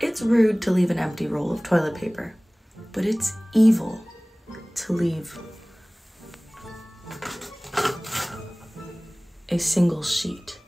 It's rude to leave an empty roll of toilet paper, but it's evil to leave a single sheet.